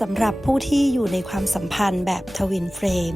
สำหรับผู้ที่อยู่ในความสัมพันธ์แบบทวินเฟรม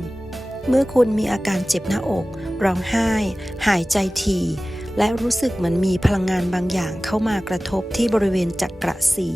เมื่อคุณมีอาการเจ็บหน้าอก ร้องไห้ หายใจถี่ และรู้สึกเหมือนมีพลังงานบางอย่างเข้ามากระทบที่บริเวณจักระสี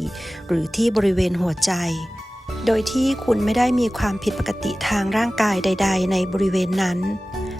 หรือที่บริเวณหัวใจ โดยที่คุณไม่ได้มีความผิดปกติทางร่างกายใด ๆ ในบริเวณนั้น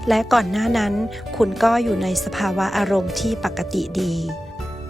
และก่อนหน้านั้น คุณก็อยู่ในสภาวะอารมณ์ที่ปกติดี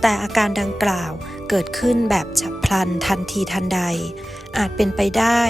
แต่อาการดังกล่าวเกิดขึ้นแบบฉับพลันทันทีทันใด อาจเป็นไปได้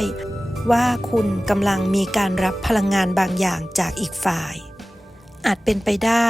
ว่าคุณกำลังมีการรับพลังงานบางอย่างจากอีกฝ่าย อาจเป็นไปได้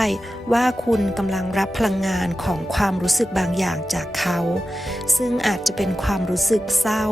ว่าคุณกำลังรับพลังงานของความรู้สึกบางอย่างจากเขา ซึ่งอาจจะเป็นความรู้สึกเศร้า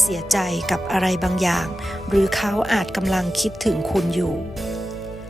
เสียใจกับอะไรบางอย่าง หรือเขาอาจกำลังคิดถึงคุณอยู่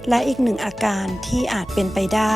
และอีกหนึ่งอาการที่อาจเป็นไปได้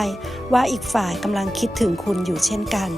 ว่าอีกฝ่ายกำลังคิดถึงคุณอยู่เช่นกัน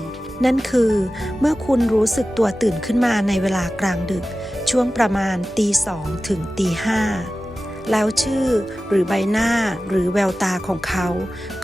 นั่นคือเมื่อคุณรู้สึกตัวตื่นขึ้นมาในเวลากลางดึก ช่วงประมาณตีสองถึงตีห้าแล้วชื่อหรือใบหน้าหรือแววตาของเขา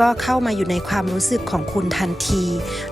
ก็เข้ามาอยู่ในความรู้สึกของคุณทันที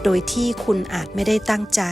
โดยที่คุณอาจไม่ได้ตั้งใจ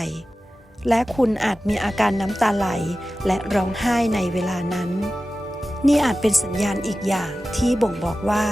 และคุณอาจมีอาการน้ำตาไหล และร้องไห้ในเวลานั้น นี่อาจเป็นสัญญาณอีกอย่างที่บ่งบอกว่า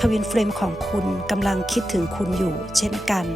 ทวินเฟรมของคุณกำลังคิดถึงคุณอยู่เช่นกัน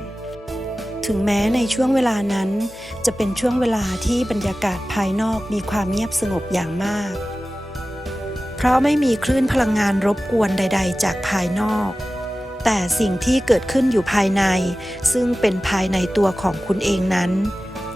ถึงแม้ในช่วงเวลานั้น จะเป็นช่วงเวลาที่บรรยากาศภายนอกมีความเงียบสงบอย่างมาก เพราะไม่มีคลื่นพลังงานรบกวนใด ๆ จากภายนอก แต่สิ่งที่เกิดขึ้นอยู่ภายใน ซึ่งเป็นภายในตัวของคุณเองนั้น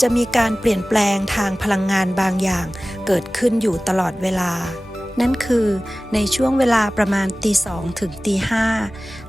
จะมีการเปลี่ยนแปลงทางพลังงานบางอย่างเกิดขึ้นอยู่ตลอดเวลา นั่นคือในช่วงเวลาประมาณตีสองถึงตีห้า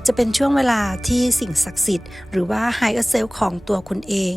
จะเป็นช่วงเวลาที่สิ่งศักดิ์สิทธิ์หรือว่าไฮเออร์เซลของตัวคุณเอง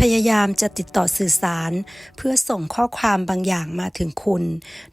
พยายามจะติดต่อสื่อสาร เพื่อส่งข้อความบางอย่างมาถึงคุณ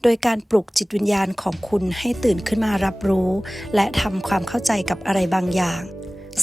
โดยการปลุกจิตวิญญาณของคุณให้ตื่นขึ้นมารับรู้ และทำความเข้าใจกับอะไรบางอย่าง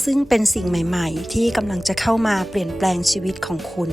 ซึ่งเป็นสิ่งใหม่ ๆ ที่กำลังจะเข้ามาเปลี่ยนแปลงชีวิตของคุณ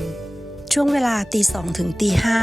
ช่วงเวลาตีสองถึงตีห้า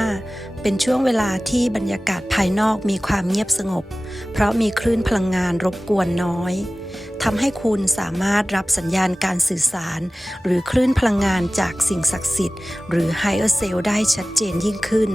เป็นช่วงเวลาที่บรรยากาศภายนอกมีความเงียบสงบ เพราะมีคลื่นพลังงานรบกวนน้อยทำให้คุณสามารถรับสัญญาณการสื่อสาร หรือคลื่นพลังงานจากสิ่งศักดิ์สิทธิ์ หรือไฮเออร์เซลได้ชัดเจนยิ่งขึ้น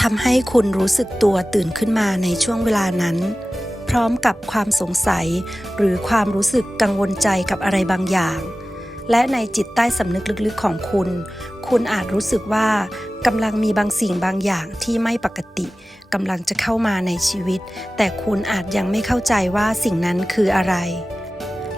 ทำให้คุณรู้สึกตัวตื่นขึ้นมาในช่วงเวลานั้น พร้อมกับความสงสัย หรือความรู้สึกกังวลใจกับอะไรบางอย่าง และในจิตใต้สำนึกลึกๆของคุณ คุณอาจรู้สึกว่ากำลังมีบางสิ่งบางอย่างที่ไม่ปกติกำลังจะเข้ามาในชีวิต แต่คุณอาจยังไม่เข้าใจว่าสิ่งนั้นคืออะไร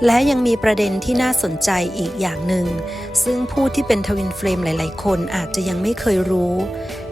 และยังมีประเด็นที่น่าสนใจอีกอย่างหนึ่ง ซึ่งผู้ที่เป็นทวินเฟรมหลาย ๆ คนอาจจะยังไม่เคยรู้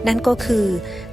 นั่นก็คือ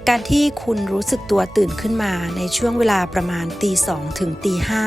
การที่คุณรู้สึกตัวตื่นขึ้นมาในช่วงเวลาประมาณตีสองถึงตีห้า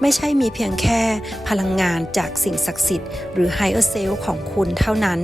ไม่ใช่มีเพียงแค่พลังงานจากสิ่งศักดิ์สิทธิ์หรือไฮเออร์เซลของคุณเท่านั้น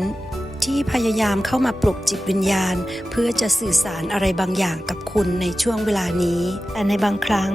ที่พยายามเข้ามาปลุกจิตวิญญาณ เพื่อจะสื่อสารอะไรบางอย่างกับคุณในช่วงเวลานี้ แต่ในบางครั้ง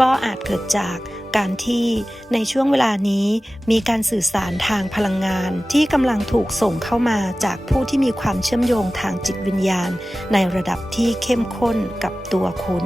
ก็อาจเกิดจากการที่ในช่วงเวลานี้มีการสื่อสารทางพลังงาน ที่กำลังถูกส่งเข้ามาจากผู้ที่มีความเชื่อมโยงทางจิตวิญญาณ ในระดับที่เข้มข้นกับตัวคุณ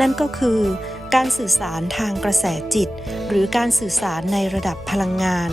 นั่นก็คือการสื่อสารทางกระแสจิต หรือการสื่อสารในระดับพลังงาน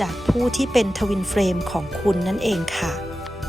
จากผู้ที่เป็นทวินเฟรมของคุณนั่นเองค่ะ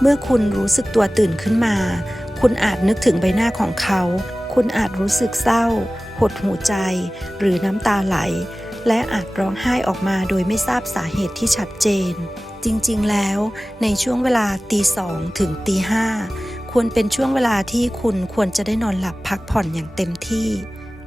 เมื่อคุณรู้สึกตัวตื่นขึ้นมา คุณอาจนึกถึงใบหน้าของเขา คุณอาจรู้สึกเศร้า หดหูใจ หรือน้ำตาไหล และอาจร้องไห้ออกมาโดยไม่ทราบสาเหตุที่ชัดเจน จริงๆแล้วในช่วงเวลาตีสองถึงตีห้า ควรเป็นช่วงเวลาที่คุณควรจะได้นอนหลับพักผ่อนอย่างเต็มที่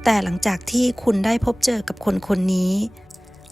แต่หลังจากที่คุณได้พบเจอกับคนคนนี้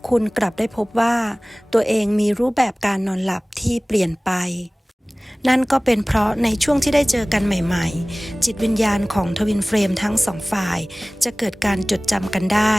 คุณกลับได้พบว่า ตัวเองมีรูปแบบการนอนหลับที่เปลี่ยนไป นั่นก็เป็นเพราะในช่วงที่ได้เจอกันใหม่ ๆ จิตวิญญาณของทวินเฟรมทั้งสองฝ่าย จะเกิดการจดจำกันได้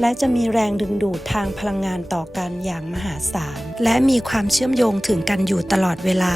และจะมีแรงดึงดูดทางพลังงานต่อกันอย่างมหาศาล และมีความเชื่อมโยงถึงกันอยู่ตลอดเวลา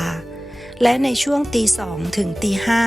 และในช่วงตีสองถึงตีห้า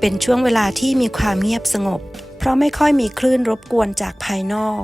เป็นช่วงเวลาที่มีความเงียบสงบ เพราะไม่ค่อยมีคลื่นรบกวนจากภายนอก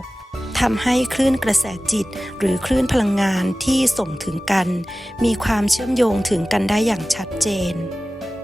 ทำให้คลื่นกระแสจิต หรือคลื่นพลังงานที่ส่งถึงกัน มีความเชื่อมโยงถึงกันได้อย่างชัดเจน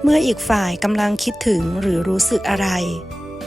เมื่ออีกฝ่ายกำลังคิดถึงหรือรู้สึกอะไร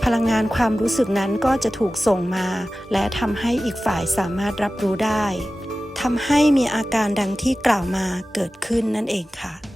พลังงานความรู้สึกนั้นก็จะถูกส่งมา และทำให้อีกฝ่ายสามารถรับรู้ได้ทำให้มีอาการดังที่กล่าวมาเกิดขึ้นนั่นเองค่ะ